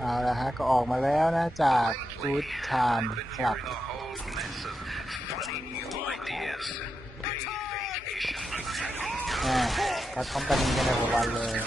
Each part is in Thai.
เอาละฮะ ก็ออกมาแล้วนะ จากกูดไาม์กับก็คอมพานีกันในหัววันเลย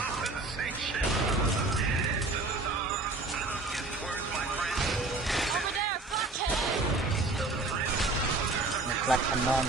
แบล็คแคนนอน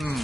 อืม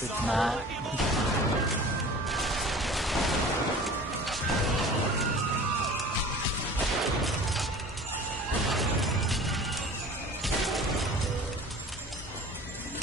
ติดม้า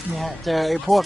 เนี่ยเจอไอ้พวก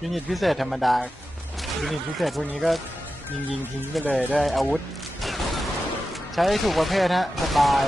ยูนิตพิเศษธรรมดา ยูนิตพิเศษพวกนี้ก็ยิงยิงทิ้งไปเลยด้วยอาวุธ ใช้ถูกประเภทฮะสบาย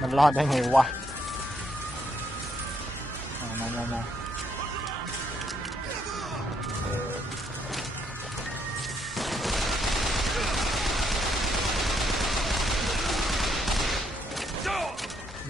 มันรอดได้ไงวะมามามา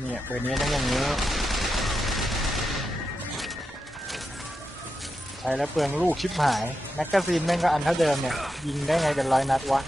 เนี่ยปืนนี้ต้องอย่างนี้ ช้แล้วเปลืองลูกชิบหาย แมกกาซีนแม่งก็อันเท่าเดิมเนี่ย ยิงได้ไงเป็นร้อยนัดวะ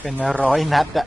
เป็นร้อยนัดอะ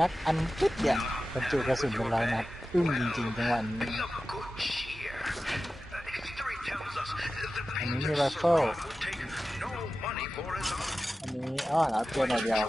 นักอันปุ๊บเนี่ยบรรจุกระสุนเป็นร้อยนัด อึ้งจริงๆจังหวะนี้อันนี้มีไรเฟิลอันนี้อ๋อแล้วตัวหน่อยเดียว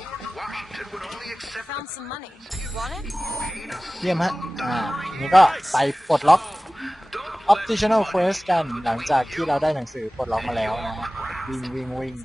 เยี่ยมฮะ อ่า นี่ก็ไปปลดล็อก Optional Quest กันหลังจากที่เราได้หนังสือปลดล็อกมาแล้วนะฮะวิ่งวิ่งวิ่ง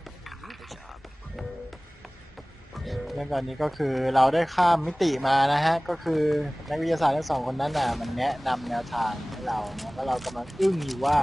เรื่องก่อนนี้ก็คือเราได้ข้ามมิติมานะฮะ ก็คือนักวิทยาศาสตร์ทั้งสองคนนั้นน่ะมันแนะนำแนวทางให้เรานะแล้วเรากำลังอึ้งอยู่ว่า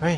เฮ้ย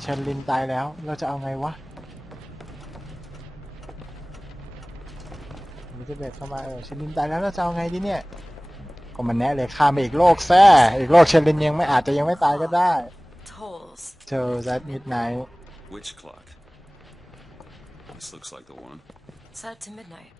เชนลินตายแล้ว เราจะเอาไงวะมิสเบสเข้ามาเออเชนลินตายแล้วเราจะเอาไงดีเนี่ย ก็มันแนะเลยข้ามไปอีกโลกแซ่อีกโลกเชนลินยังไม่อาจจะยังไม่ตายก็ได้ Tolls. เจอแซดมิดไนท์ Which clock? This looks like the one. Set to midnight.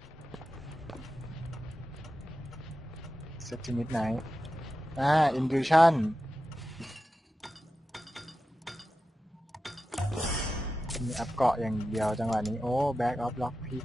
เซตมิดไนท์อ่าอินฟิวชั่นมีอัพเกาะอย่างเดียวจังหวะนี้ โอ้แบ็กออฟล็อกพิก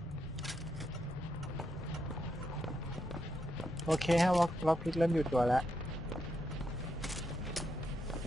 โอเคฮะล็อกล็อกพิกเริ่มอยู่ตัวแล้ว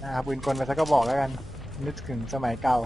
นะครับปืนกลไปสักก็บอกแล้วกัน นึกถึงสมัยเก่า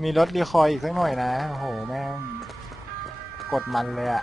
มีรถดีคอยอีกสักหน่อยนะ โอ้โห แม่ง กดมันเลยอะ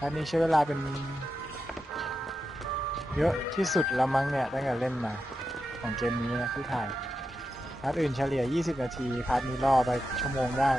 อันนี้ใช้เวลาเป็น เยอะที่สุดล้วมั้งเนี่ย ตั้งแต่เล่นมา ของเกมนี้นะที่ถ่าย พาร์ทอื่นเฉลี่ย 20 นาที พาร์ทนี้ล่อไปชั่วโมงได้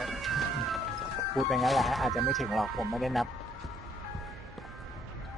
พูดไปงั้นแหละอาจจะไม่ถึงหรอก ผมไม่ได้นับ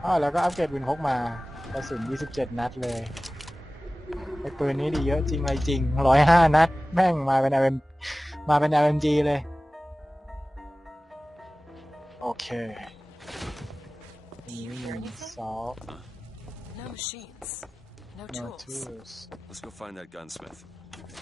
อ๋อแล้วก็อัปเกรดปืนพกมากระสุน 27 นัดเลยไอ้ปืนนี้ดีเยอะจริงอะไรจริง 105 นัด แม่งมาเป็น RM มาเป็น RMG เลย โอเคนี่มีซอฟ No machines. No no tools. tools Let's go find that gunsmith.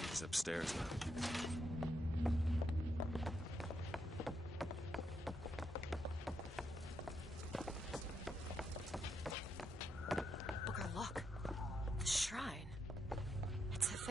He's upstairs now.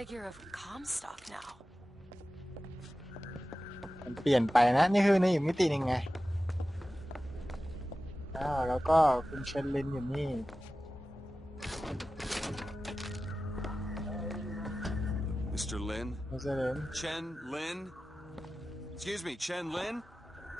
figure of Comstock now. มันเปลี่ยนไปนะ นี่คือในอีกมิติหนึ่งไงอ้าวแล้วก็คุณเชนลินอยู่นี่ Mr. Lin? มิสเตอร์ลิน Chen Lin? Excuse me, Chen Lin?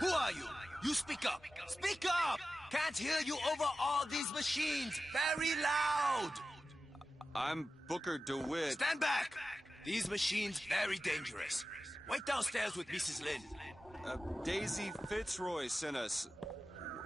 Who are you? You speak up. Speak up! Can't hear you over all these machines. Very loud. I'm Booker DeWitt. Stand back! These machines very dangerous. Wait downstairs with Mrs. Lin. Uh, Daisy Fitzroy sent us.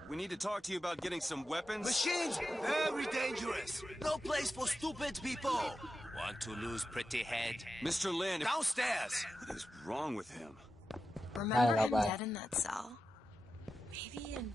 We need to talk to you about getting some weapons. Machines very dangerous. No place for stupid people. Want to lose pretty head? Mr. Lin, Downstairs. what is wrong with him? Remember Bye, him dead in that cell? Maybe in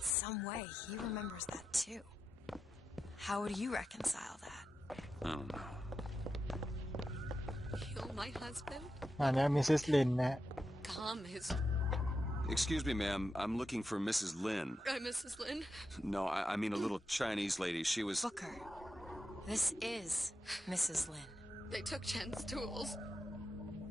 some way he remembers that too. How would you reconcile that? I don't know. Kill my husband? อันนี้มิสซิสลินนะฮะ Calm his. Excuse me, ma'am. I'm looking for Mrs. Lin. I'm Mrs. Lin. No, I, I mean a little Chinese lady. She was. Booker, this is Mrs. Lin. They took Chen's tools.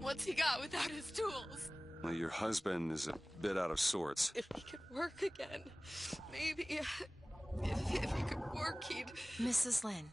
What's he got without his tools? Well, your husband is a bit out of sorts. If he could work again, maybe. If, if he could work, he'd. Mrs. Lin,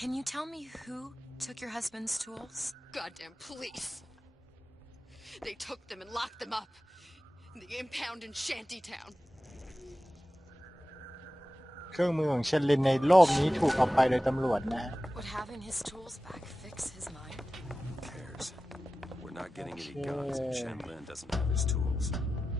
can you tell me who took your husband's tools? Goddamn police. They took them and locked them up in the impound in Shantytown. เครื่องมือของเชนลินในโลกนี้ถูกเอาไปโดยตำรวจนะฮะ Would having his tools back fix his mind? Who cares? We're not getting any Okay. guns if Chen Lin doesn't have his tools.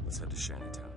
Let's head to Shantytown.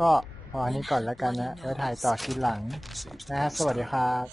ก็พออันนี้ก่อนแล้วกันนะไว้ถ่ายต่อทีหลังนะฮะสวัสดีครับ